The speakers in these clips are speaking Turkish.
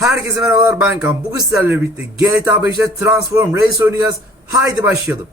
Herkese merhabalar ben Kan. Bugün sizlerle birlikte GTA 5'te Transform Race oynayacağız. Haydi başlayalım.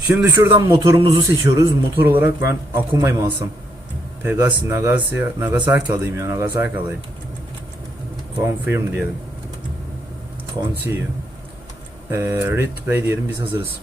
Şimdi şuradan motorumuzu seçiyoruz. Motor olarak ben Akuma'yı mı alsam? Pegasi, Nagasaki, Nagasaki alayım ya. Nagasaki alayım. Confirm diyelim. Continue. Ee, read to play diyelim biz hazırız.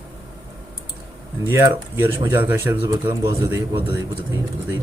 Diğer yarışmacı arkadaşlarımıza bakalım. Bu hazır değil, bu da değil, bu da değil, bu da değil.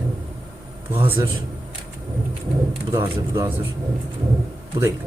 Bu hazır. Bu da hazır, bu da hazır. Bu değil.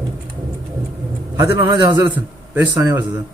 Hadi lan hadi hazır atın. 5 saniye var zaten.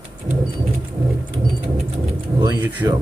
Logic Shop.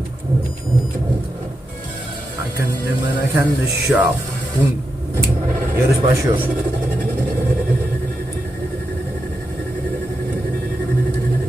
I can I can the shop. Boom. Yarış başlıyor.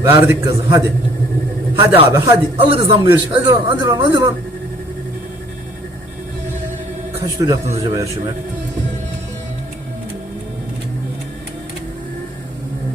Verdik gazı hadi. Hadi abi hadi alırız lan bu yarışı. Hadi lan hadi lan hadi lan. Kaç tur yaptınız acaba yarışı merak ettim.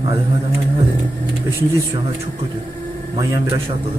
Hadi hadi hadi hadi. Beşinciyiz şu an hadi çok kötü. Manyan bir aşağı atladı.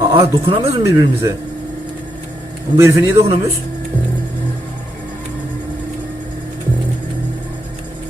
Aa dokunamıyoruz mu birbirimize? Bu herife niye dokunamıyoruz?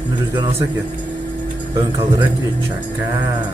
Şimdi rüzgar alsak ya. Ön kaldırarak gidiyor. Çaka.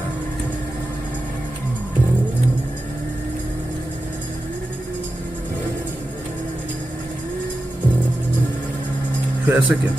Yapsak ya.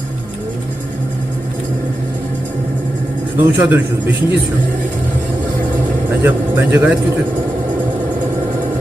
Şuradan uçağa dönüşüyoruz. Beşinciyiz şu an. Bence, bence gayet kötü.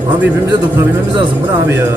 Ama birbirimize dokunabilmemiz lazım. Bu ne abi ya?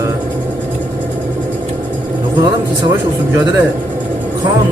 Dokunalım ki savaş olsun, mücadele. Kan.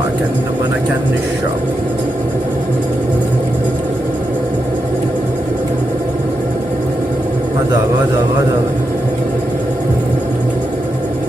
I can when I Hadi abi, hadi abi, hadi abi.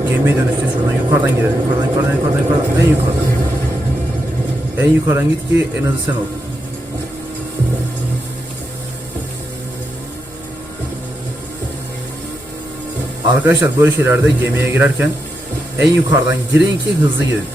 Gemiye dönüşeceğiz şuradan. Yukarıdan gidelim. Yukarıdan, yukarıdan, yukarıdan, yukarıdan. En yukarıdan. En yukarıdan git ki en hızlı sen ol. Arkadaşlar böyle şeylerde gemiye girerken en yukarıdan girin ki hızlı girin.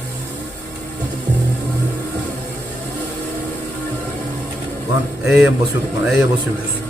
Lan E'ye basıyorduk lan? E'ye basıyormuşuz.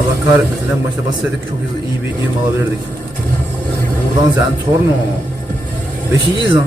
Allah kahretmesin en başta bassaydık çok iyi bir ivme alabilirdik. Buradan Zentorno. Beşinciyiz lan.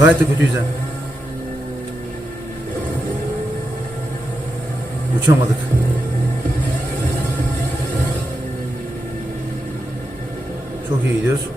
Gayet de kötüyüz ha. Uçamadık. Çok iyi gidiyoruz.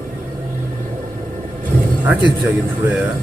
Herkes güzel girmiş buraya ya.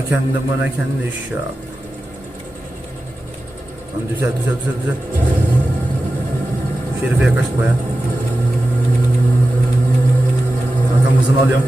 I can the man I can. Lan düzel düzel düzel düzel. Şerife yaklaştık baya. Kankam hızımı alıyorum.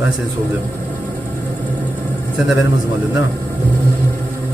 Ben seni solluyorum. Sen de benim hızımı alıyorsun değil mi?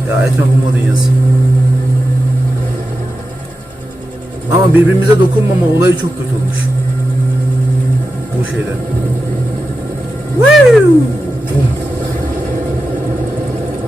Ya etme bu mod dünyası. Ama birbirimize dokunmama olayı çok kötü olmuş. Bu şeyler. Woo!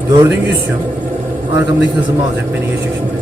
Dördüncü istiyorum. Arkamdaki hızımı alacak beni geçecek şimdi.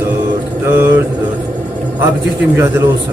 Dört, dört, dört. Abi keşke mücadele olsa.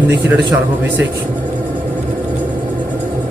Öndekileri çarpabilsek.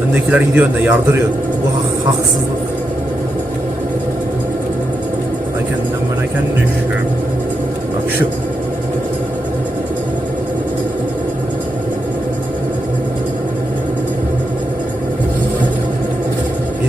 Öndekiler gidiyor önde yardırıyor. Bu ha- haksızlık. I can number I can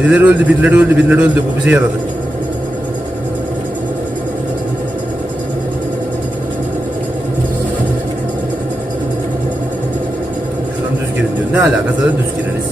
Birileri öldü, birileri öldü, birileri öldü. Bu bize yaradı. Şuradan düz girin diyor. Ne alakası da düz gireriz.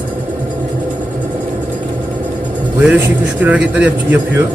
Bu herif şekil şükür hareketler yap- yapıyor.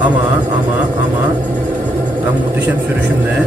Ama ama ama ben muhteşem sürüşümle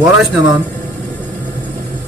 Bu araç ne lan?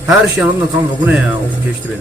Her şey yanımda kanka bu ne ya? Of geçti beni.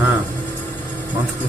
Ha. Mantıklı.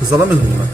Hız alamıyoruz bundan?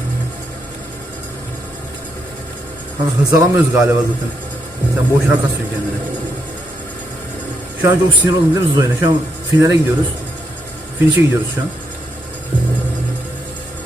Kanka hız alamıyoruz galiba zaten. Sen boşuna kasıyorsun kendini. Şu an çok sinir oldum değil mi Zoyla? Şu an finale gidiyoruz. Finish'e gidiyoruz şu an.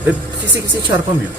Ve kimse kimseyi çarpamıyor.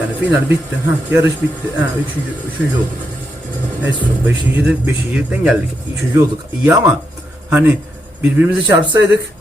Yani final bitti. Heh, yarış bitti. Ha, üçüncü, üçüncü olduk. Neyse beşinci, beşincilikten geldik. Üçüncü olduk. İyi ama hani birbirimizi çarpsaydık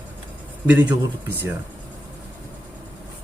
birinci olurduk biz ya.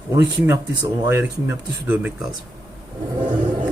Onu kim yaptıysa, onu ayarı kim yaptıysa dövmek lazım.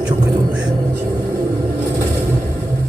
Çok kötü olmuş.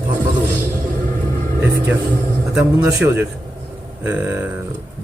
Patladı bu da. Efkar. Zaten bunlar şey olacak. Ee,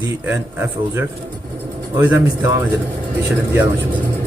DNF olacak. O yüzden biz devam edelim. Geçelim diğer maçımıza.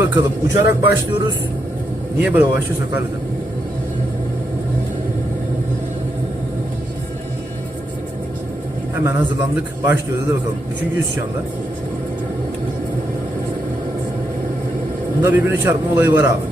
Bakalım uçarak başlıyoruz. Niye böyle başlıyorsak harbiden. Hemen hazırlandık. Başlıyoruz hadi bakalım. Üçüncüyüz şu anda. Bunda birbirine çarpma olayı var abi.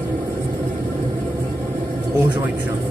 O hoşuma gitti şu an.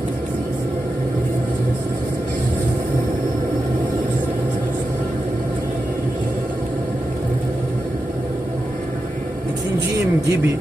İkinciyim gibi.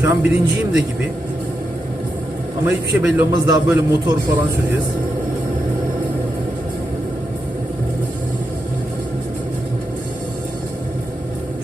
Şu an birinciyim de gibi. Ama hiçbir şey belli olmaz. Daha böyle motor falan süreceğiz.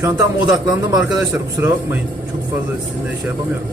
Şu an tam odaklandım arkadaşlar. Kusura bakmayın. Çok fazla sizinle şey yapamıyorum.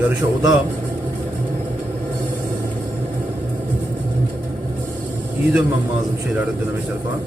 Yarışa odağım. İyi dönmem lazım şeylerde dönemeçler falan.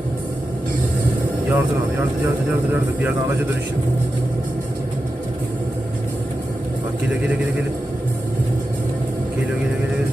Yardır abi yardır yardır yardır yardır. Bir yerden araca dönüş yap. Bak geliyor geliyor geliyor geliyor. Geliyor geliyor geliyor geliyor.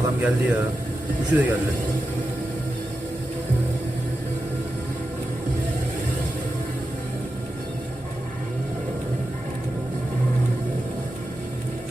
Adam geldi ya. Üçü de geldi.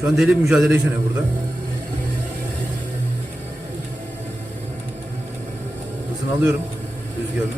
Şu an deli bir mücadele yaşanıyor burada. Hızını alıyorum rüzgarını.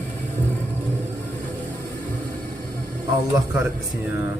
Allah kahretmesin ya.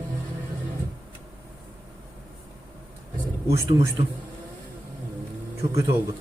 Uçtum uçtum. Çok kötü oldu.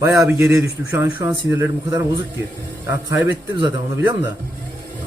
Bayağı bir geriye düştüm. Şu an şu an sinirlerim o kadar bozuk ki. Ya kaybettim zaten onu biliyorum da.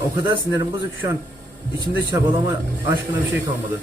O kadar sinirlerim bozuk şu an içimde çabalama aşkına bir şey kalmadı.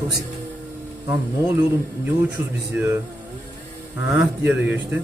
Çok si- Lan ne oluyor oğlum? Niye uçuz biz ya? Ha, diğeri geçti.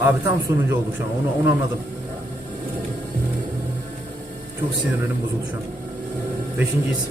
Abi tam sonuncu olduk şu an. Onu onu anladım. Çok sinirlerim bozuldu şu an. Beşinciyiz.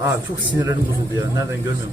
Abi çok sinirlerim bozuldu ya. Nereden görmüyorum.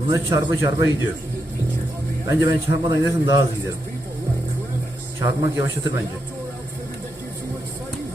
Bunlar çarpa çarpa gidiyor. Bence ben çarpmadan gidersem daha hızlı giderim. Çarpmak yavaşlatır bence.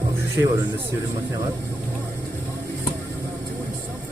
Bak şu şey var önünde sivri makine var.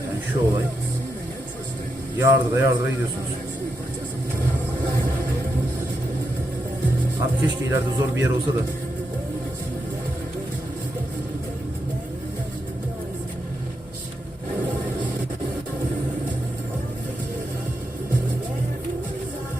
Yani şu olay. Yardıra yardıra gidiyorsunuz. Abi keşke ileride zor bir yer olsa da.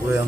Burayı.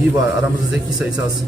İyi bari aramızda zeki sayısı az.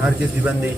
Herkes bir ben değil.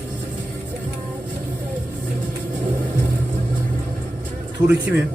Tur 2 mi?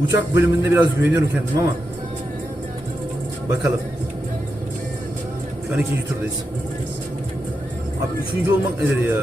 Uçak bölümünde biraz güveniyorum kendime ama bakalım. Şu an ikinci turdayız. Abi üçüncü olmak nedir ya?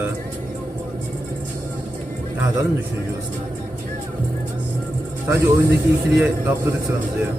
Ya daha mı üçüncü aslında? Sadece oyundaki ikiliye kaptırdık sıramızı ya.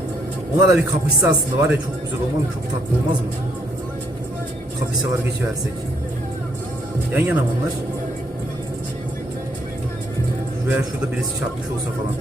Onlar da bir kapışsa aslında var ya çok güzel olmaz mı? Çok tatlı olmaz mı? Kapışsalar geçiversek. Yan yana mı onlar? Veya şurada birisi çarpmış olsa falan.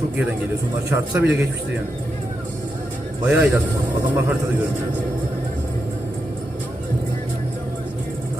Çok yerden geliyor. Onlar çarpsa bile geçmişti yani. Bayağı ilerledim. Adamlar haritada görünmüyor.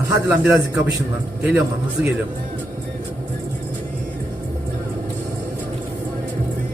Hadi lan birazcık kapışın lan. Geliyorum lan hızlı geliyorum.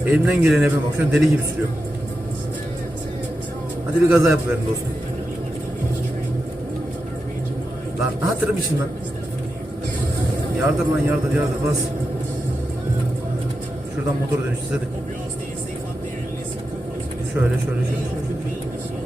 Elimden geleni yapıyorum bak şu an deli gibi sürüyor. Hadi bir gaza yapıverin dostum. Lan hatırım için lan. Yardır lan yardır yardır bas. Şuradan motoru dönüştür hadi. Şöyle şöyle şöyle şöyle.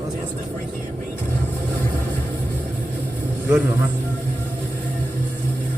Bas bas bas. Görmüyorum ha.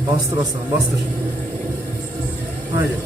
Bastır aslanım bastır. Haydi.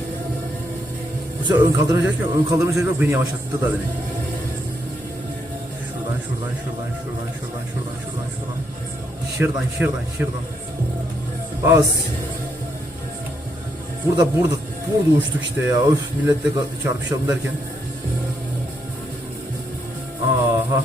Bu sefer ön kaldırma çalışmıyor. Ön kaldırma çalışmıyor. Beni yavaşlattı da demin. Şuradan şuradan şuradan şuradan şuradan şuradan şuradan şuradan. Şırdan şırdan şırdan. Bas. Burada burada burada uçtuk işte ya. Öf milletle çarpışalım derken. Aha.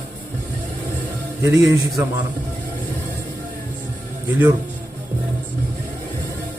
Deli gençlik zamanım. Geliyorum.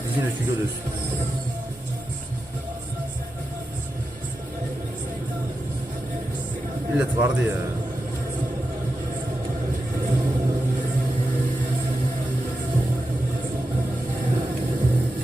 Biz yine çünkü ölüyoruz. Millet vardı ya.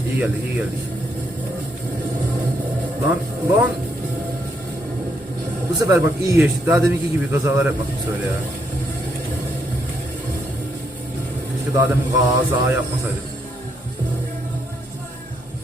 İyi geldik, iyi geldik. Lan. Bu sefer bak iyi geçtik. Daha deminki gibi kazalar yapmadık bu sefer ya. Keşke daha demin kaza yapmasaydık.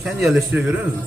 Kendi yerleştiriyor görüyor musunuz?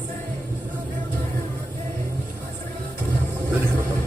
Dönüş bakalım.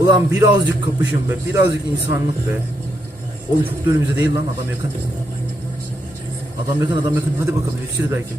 Ulan birazcık kapışın be. Birazcık insanlık be. Oğlum çok da önümüzde değil lan adam yakın. Adam yakın adam yakın. Hadi bakalım yetişiriz belki.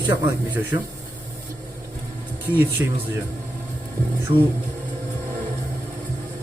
Şey yapmadık mı çalışıyorum? Ki yetişeyim hızlıca. Şu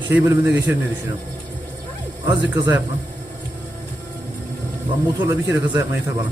şey bölümünde geçerim diye düşünüyorum. Azıcık kaza yapma. Lan motorla bir kere kaza yapma yeter bana.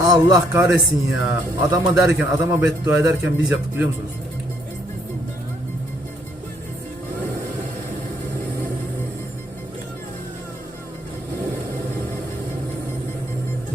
Allah kahretsin ya. Adama derken, adama beddua ederken biz yaptık biliyor musunuz?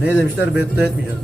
Ne demişler? Beddua etmeyeceğim.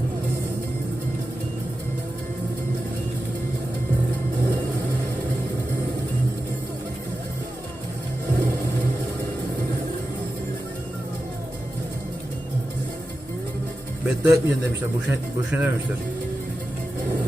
Beddua etmeyeceksin demişler. Boşuna, boşuna dememişler.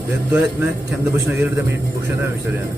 Beddua etme, kendi başına gelir demeyi boşuna dememişler yani.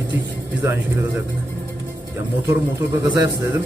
Gittik, biz de aynı şekilde gaza yaptık. Ya motorum motorda gaza yapsın dedim.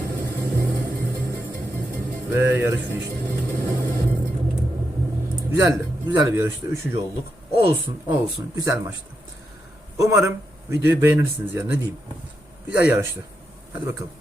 Ve yarış finish. Güzeldi. Güzel bir yarıştı. Üçüncü olduk. Olsun, olsun. Güzel maçtı. Umarım videoyu beğenirsiniz ya ne diyeyim. Güzel yarıştı. Hadi bakalım.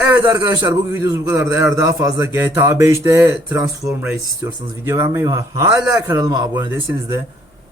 Evet arkadaşlar bugün videomuz bu kadardı. Eğer daha fazla GTA 5'te Transform Race istiyorsanız video vermeyi ve hala kanalıma abone değilseniz de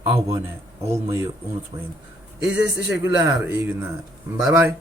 abone olmayı unutmayın. İzlediğiniz teşekkürler. İyi günler. Bay bay.